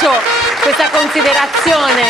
faccio questa considerazione.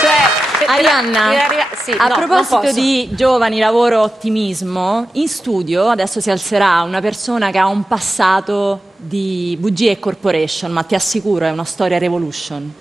Cioè, Arianna, sì, a no, proposito di giovani, lavoro, ottimismo, in studio adesso si alzerà una persona che ha un passato di bugie e corporation, ma ti assicuro è una storia revolution.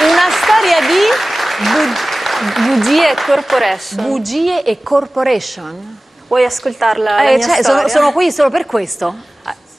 Una storia di bu- bugie e corporation. Bugie e corporation. Vuoi ascoltarla? la Eh, mia cioè, sono, sono qui solo per questo.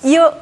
Io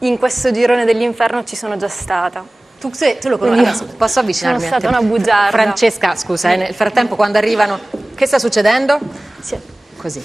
in questo girone dell'inferno ci sono già stata. Tu, se- tu lo conosci? Posso avvicinarmi? sono stata una bugiarda. Francesca, scusa, eh, nel frattempo quando arrivano... Che sta succedendo? Sì. Così.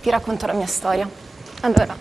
Ti racconto la mia storia. Allora,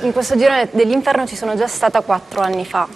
in questo girone dell'inferno ci sono già stata quattro anni fa.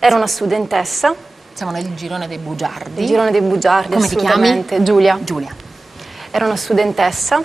Ero una studentessa, Siamo nel girone dei bugiardi. il girone dei bugiardi, Come ti chiami? Giulia. Giulia. Ero una studentessa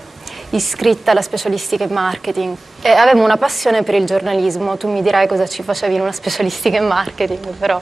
iscritta alla specialistica in marketing e avevo una passione per il giornalismo. Tu mi dirai cosa ci facevi in una specialistica in marketing, però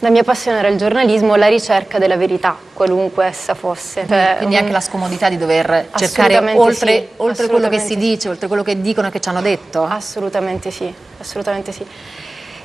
la mia passione era il giornalismo, la ricerca della verità, qualunque essa fosse. Cioè, Quindi un- anche la scomodità di dover cercare oltre, sì, oltre quello che si dice, oltre quello che dicono e che ci hanno detto. Assolutamente sì, assolutamente sì.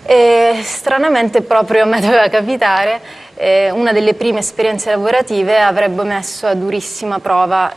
E stranamente proprio a me doveva capitare, eh, una delle prime esperienze lavorative avrebbe messo a durissima prova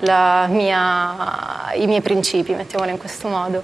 mia- i miei principi, mettiamolo in questo modo,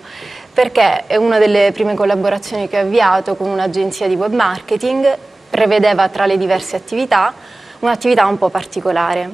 perché è una delle prime collaborazioni che ho avviato con un'agenzia di web marketing, prevedeva tra le diverse attività un'attività un po' particolare,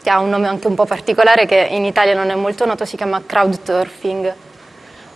che ha un nome anche un po' particolare che in Italia non è molto noto, si chiama crowdturfing,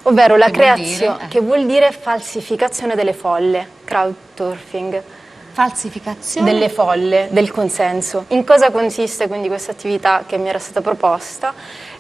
ovvero la Che creazione? Eh. che vuol dire falsificazione delle folle, crowdturfing, Falsificazione. delle folle, del consenso. In cosa consiste quindi questa attività che mi era stata proposta?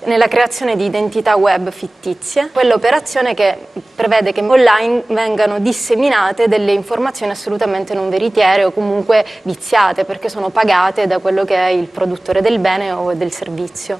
Nella creazione di identità web fittizie, quell'operazione che prevede che online vengano disseminate delle informazioni assolutamente non veritiere o comunque viziate perché sono pagate da quello che è il produttore del bene o del servizio.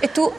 E tu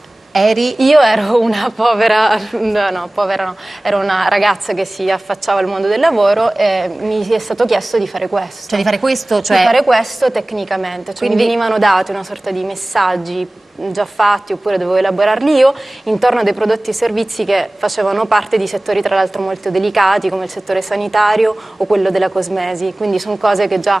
eri... Io ero una povera, no, no, povera no, ero una ragazza che si affacciava al mondo del lavoro e mi è stato chiesto di fare questo. Cioè di fare questo, cioè... Di fare questo tecnicamente, cioè Quindi- mi venivano dati una sorta di messaggi già fatti oppure dovevo elaborarli io intorno a dei prodotti e servizi che facevano parte di settori tra l'altro molto delicati come il settore sanitario o quello della cosmesi, quindi sono cose che già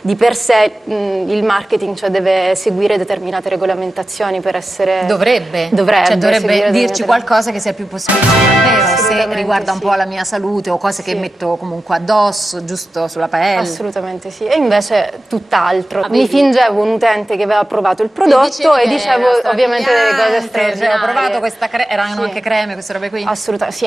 di per sé mh, il marketing cioè, deve seguire determinate regolamentazioni per essere... Dovrebbe, Dovrebbe, Cioè, dovrebbe dirci qualcosa che sia più possibile davvero, se riguarda un sì. po' la mia salute o cose che Sì. metto comunque addosso, giusto sulla pelle. Assolutamente sì, e invece tutt'altro. Avevi- Mi fingevo un utente che aveva provato il prodotto e dicevo ovviamente delle cose straordinarie. Ho provato questa crema, erano Sì. anche creme, queste robe qui. Assolutamente, sì,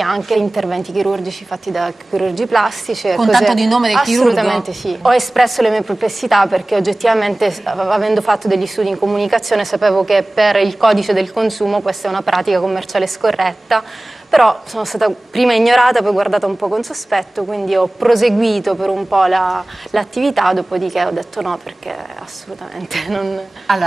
anche interventi chirurgici fatti da chirurgi plastici. Con cose- tanto di nome del chirurgo? Assolutamente sì. Ho espresso le mie perplessità perché oggettivamente, av- avendo fatto degli studi in comunicazione, sapevo che per il codice del consumo questa è una pratica commerciale scorretta, però sono stata prima ignorata, poi guardata un po' con sospetto, quindi ho proseguito per un po' la- l'attività, dopodiché ho detto no perché assolutamente non... Allora,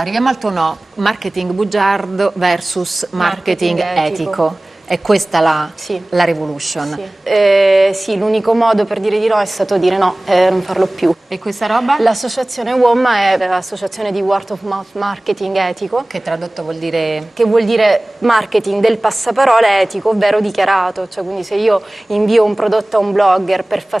arriviamo al tuo no, marketing bugiardo versus marketing, Marketing etico. etico. È questa la, Sì. la revolution. Sì, Eh, sì, l'unico modo per dire di no è stato dire no e non farlo più. E questa roba? L'associazione WOMA è l'associazione di word of mouth marketing etico, Che tradotto vuol dire... che vuol dire marketing del passaparola etico, ovvero dichiarato. Cioè, quindi se io invio un prodotto a un blogger per, fa-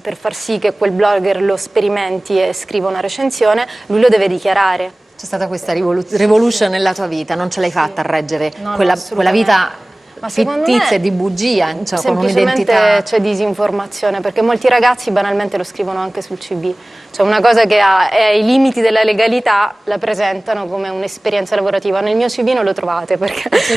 per far sì che quel blogger lo sperimenti e scriva una recensione, lui lo deve dichiarare. C'è stata questa rivolu- revolution nella tua vita, non ce l'hai fatta a reggere No, no, quella, assolutamente. quella vita Ma fittizia me di bugia, cioè, con un'identità. c'è disinformazione perché molti ragazzi banalmente lo scrivono anche sul CV, cioè una cosa che ha, è ai limiti della legalità la presentano come un'esperienza lavorativa. Nel mio CV non lo trovate perché, Il suo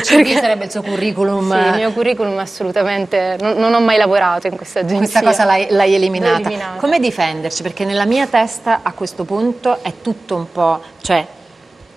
CV sarebbe il suo curriculum. Sì, il mio curriculum assolutamente non, non ho mai lavorato in questa agenzia. Questa cosa l'hai, eliminata. Eliminata. Come difenderci? Perché nella mia testa a questo punto è tutto un po', cioè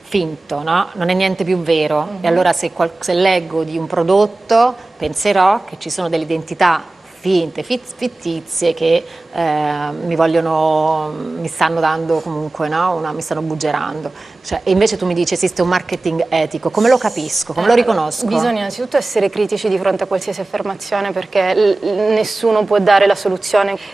finto, no? Non è niente più vero. Mhm. E allora se, qual- se leggo di un prodotto penserò che ci sono delle identità finte, fit- fittizie che eh, mi vogliono, mi stanno dando comunque, no? Una- mi stanno buggerando. Cioè, e invece tu mi dici esiste un marketing etico, come lo capisco, come lo riconosco? Bisogna innanzitutto essere critici di fronte a qualsiasi affermazione perché nessuno può dare la soluzione.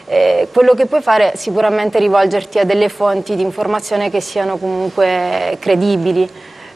Eh, quello che puoi fare è sicuramente rivolgerti a delle fonti di informazione che siano comunque credibili.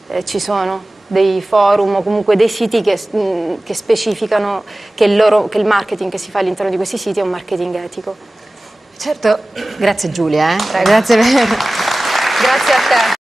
Eh, ci sono dei forum o comunque dei siti che, mh, che specificano che il, loro- che il marketing che si fa all'interno di questi siti è un marketing etico. Certo, grazie Giulia, eh? grazie. Grazie a te.